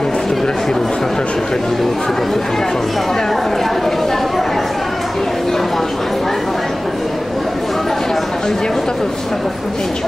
мы фотографировали с Наташей, ходили вот сюда, к этому фану. Да. А где вот этот вот такой фонтанчик?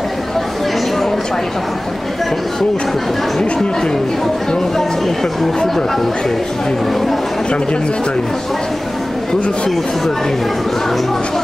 Солнышко-то, видишь, нету его. Но ну, он, ну, как бы вот сюда получается, длинный. А Там, где мы стоим. Тоже все вот сюда двинется, как бы немножко.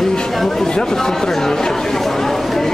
Видишь, вот тут взято центральная часть.